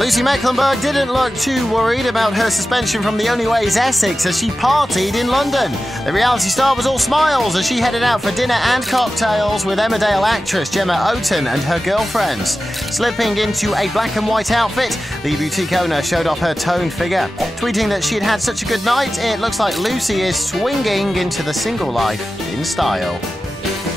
Lucy Mecklenburgh didn't look too worried about her suspension from The Only Way is Essex as she partied in London. The reality star was all smiles as she headed out for dinner and cocktails with Emmerdale actress Gemma Oaten and her girlfriends. Slipping into a black and white outfit, the boutique owner showed off her toned figure. Tweeting that she had had such a good night, it looks like Lucy is swinging into the single life in style.